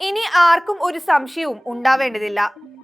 ഇനി ആർക്കും ഒരു സംശയവും ഉണ്ടാവേണ്ടതില്ല.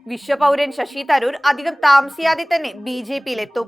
വിശ്വപൗരൻ ശശി തരൂർ അധികം താമസിയാതെ തന്നെ ബി ജെ പിയിലെത്തും.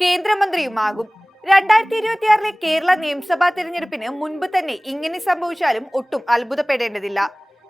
കേന്ദ്രമന്ത്രിയുമാകും. രണ്ടായിരത്തി ഇരുപത്തിയാറിലെ കേരള നിയമസഭാ തിരഞ്ഞെടുപ്പിന് മുൻപ് തന്നെ ഇങ്ങനെ സംഭവിച്ചാലും ഒട്ടും അത്ഭുതപ്പെടേണ്ടതില്ല.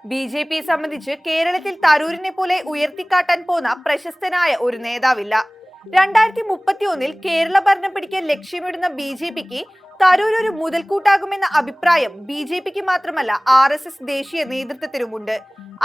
ബി ജെ പിയെ സംബന്ധിച്ച് കേരളത്തിൽ തരൂരിനെ പോലെ ഉയർത്തിക്കാട്ടാൻ പോന്ന പ്രശസ്തനായ ഒരു നേതാവില്ല. രണ്ടായിരത്തി മുപ്പത്തി ഒന്നിൽ കേരള ഭരണം പിടിക്കാൻ ലക്ഷ്യമിടുന്ന ബി ജെ പിക്ക് തരൂർ ഒരു മുതൽക്കൂട്ടാകുമെന്ന അഭിപ്രായം ബി ജെ പിക്ക് മാത്രമല്ല ആർ എസ് എസ് ദേശീയ നേതൃത്വത്തിനുമുണ്ട്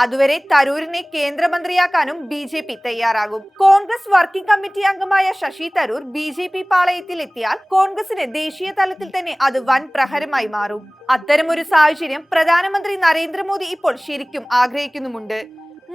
അതുവരെ തരൂരിനെ കേന്ദ്രമന്ത്രിയാക്കാനും ബി ജെ പി തയ്യാറാകും. കോൺഗ്രസ് വർക്കിംഗ് കമ്മിറ്റി അംഗമായ Shashi Tharoor B J P പാളയത്തിൽ എത്തിയാൽ കോൺഗ്രസിന് ദേശീയ തലത്തിൽ തന്നെ അത് വൻ പ്രഹരമായി മാറും. അത്തരമൊരു സാഹചര്യം പ്രധാനമന്ത്രി നരേന്ദ്രമോദി ഇപ്പോൾ ശരിക്കും ആഗ്രഹിക്കുന്നുമുണ്ട്.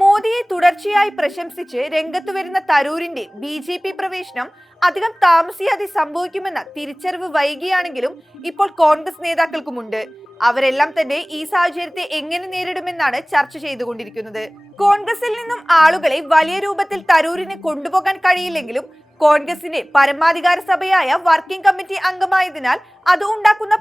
മോദിയെ തുടർച്ചയായി പ്രശംസിച്ച് രംഗത്തു വരുന്ന തരൂരിന്റെ ബി ജെ പി പ്രവേശനം അധികം താമസിയാതെ സംഭവിക്കുമെന്ന തിരിച്ചറിവ് വൈകിയാണെങ്കിലും ഇപ്പോൾ കോൺഗ്രസ് നേതാക്കൾക്കുമുണ്ട്. അവരെല്ലാം തന്നെ ഈ സാഹചര്യത്തെ എങ്ങനെ നേരിടുമെന്നാണ് ചർച്ച ചെയ്തുകൊണ്ടിരിക്കുന്നത്. കോൺഗ്രസിൽ നിന്നും ആളുകളെ വലിയ രൂപത്തിൽ തരൂരിന് കൊണ്ടുപോകാൻ കഴിയില്ലെങ്കിലും കോൺഗ്രസിന്റെ പരമാധികാര സഭയായ വർക്കിംഗ് കമ്മിറ്റി അംഗമായതിനാൽ അത് ഉണ്ടാക്കുന്ന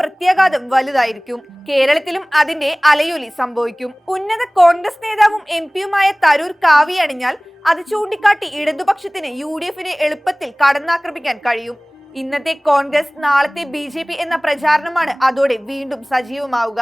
പ്രത്യാഘാതം വലുതായിരിക്കും. കേരളത്തിലും അതിന്റെ അലയൊലി സംഭവിക്കും. ഉന്നത കോൺഗ്രസ് നേതാവും എം പിയുമായ തരൂർ കാവി അണിഞ്ഞാൽ അത് ചൂണ്ടിക്കാട്ടി ഇടതുപക്ഷത്തിന് യു ഡി എഫിനെ എളുപ്പത്തിൽ കടന്നാക്രമിക്കാൻ കഴിയും. ഇന്നത്തെ കോൺഗ്രസ് നാളത്തെ ബി ജെ പി എന്ന പ്രചാരണമാണ് അതോടെ വീണ്ടും സജീവമാവുക.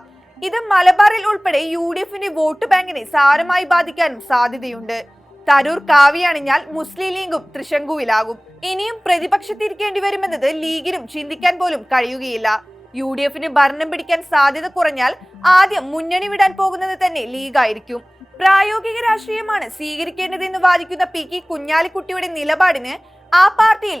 ഇത് മലബാറിൽ ഉൾപ്പെടെ യു ഡി എഫിന്റെ വോട്ട് ബാങ്കിനെ സാരമായി ബാധിക്കാനും സാധ്യതയുണ്ട്. തരൂർ കാവി അണിഞ്ഞാൽ മുസ്ലിം ലീഗും തൃശങ്കുവിലാകും. ഇനിയും പ്രതിപക്ഷത്തിരിക്കേണ്ടി വരുമെന്നത് ലീഗിനും ചിന്തിക്കാൻ പോലും കഴിയുകയില്ല. യു ഡി എഫിന് ഭരണം പിടിക്കാൻ സാധ്യത കുറഞ്ഞാൽ ആദ്യം മുന്നണി വിടാൻ പോകുന്നത് തന്നെ ലീഗായിരിക്കും. പ്രായോഗിക രാഷ്ട്രീയമാണ് സ്വീകരിക്കേണ്ടതെന്ന് വാദിക്കുന്ന പി കെ കുഞ്ഞാലിക്കുട്ടിയുടെ നിലപാടിന് ആ പാർട്ടിയിൽ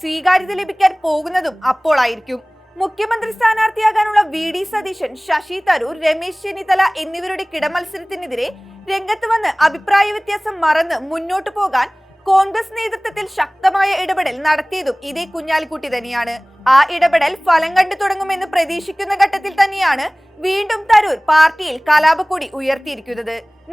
സ്വീകാര്യത ലഭിക്കാൻ പോകുന്നതും അപ്പോളായിരിക്കും മുഖ്യമന്ത്രി സ്ഥാനാർത്ഥിയാകാനുള്ള വി ഡി സതീശൻ ശശി തരൂർ രമേശ് ചെന്നിത്തല എന്നിവരുടെ കിടമത്സരത്തിനെതിരെ രംഗത്ത് വന്ന് അഭിപ്രായ വ്യത്യാസം മറന്ന് മുന്നോട്ടു പോകാൻ കോൺഗ്രസ് നേതൃത്വത്തിൽ ശക്തമായ ഇടപെടൽ നടത്തിയതും ഇതേ കുഞ്ഞാലിക്കുട്ടി തന്നെയാണ്. ആ ഇടപെടൽ ഫലം കണ്ടു തുടങ്ങുമെന്ന് പ്രതീക്ഷിക്കുന്ന ഘട്ടത്തിൽ തന്നെയാണ് വീണ്ടും തരൂർ പാർട്ടിയിൽ കലാപക്കൊടി ഉയർത്തിയിരിക്കുന്നത്.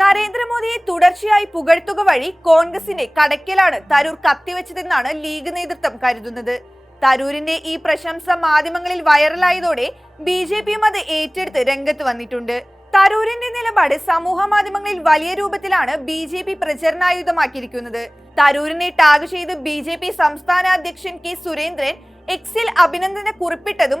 നരേന്ദ്രമോദിയെ തുടർച്ചയായി പുകഴ്ത്തുക വഴി കോൺഗ്രസിന്റെ കടക്കലാണ് തരൂർ കത്തിവെച്ചതെന്നാണ് ലീഗ് നേതൃത്വം കരുതുന്നത്. തരൂരിന്റെ ഈ പ്രശംസ മാധ്യമങ്ങളിൽ വൈറലായതോടെ ബി ജെ പിയും അത് ഏറ്റെടുത്ത് രംഗത്ത് വന്നിട്ടുണ്ട്. തരൂരിന്റെ നിലപാട് സമൂഹ മാധ്യമങ്ങളിൽ വലിയ രൂപത്തിലാണ് ബി ജെ പി പ്രചരണായുധമാക്കിയിരിക്കുന്നത്. തരൂരിനെ ടാഗ് ചെയ്ത് ബി ജെ പി സംസ്ഥാന അധ്യക്ഷൻ കെ സുരേന്ദ്രൻ എക്സിൽ അഭിനന്ദന കുറിപ്പിട്ടതും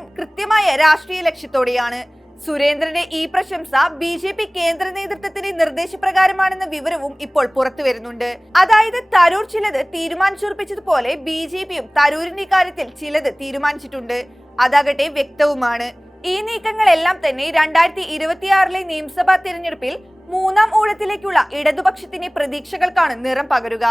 കൃത്യമായ രാഷ്ട്രീയ ലക്ഷ്യത്തോടെയാണ്. സുരേന്ദ്രന്റെ ഈ പ്രശംസ ബി ജെ പി കേന്ദ്ര നേതൃത്വത്തിന്റെ നിർദ്ദേശപ്രകാരമാണെന്ന വിവരവും ഇപ്പോൾ പുറത്തു വരുന്നുണ്ട്. അതായത് തരൂർ ചിലത് തീരുമാനിച്ചുറപ്പിച്ചതുപോലെ ബി ജെ പിയും തരൂരിന്റെ കാര്യത്തിൽ ചിലത് തീരുമാനിച്ചിട്ടുണ്ട്. അതാകട്ടെ വ്യക്തവുമാണ്. ഈ നീക്കങ്ങളെല്ലാം തന്നെ രണ്ടായിരത്തി ഇരുപത്തിയാറിലെ നിയമസഭാ തിരഞ്ഞെടുപ്പിൽ മൂന്നാം ഊഴത്തിലേക്കുള്ള ഇടതുപക്ഷത്തിന്റെ പ്രതീക്ഷകൾക്കാണ് നിറം പകരുക.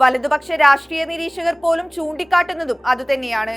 വലതുപക്ഷ രാഷ്ട്രീയ നിരീക്ഷകർ പോലും ചൂണ്ടിക്കാട്ടുന്നതും അതുതന്നെയാണ്.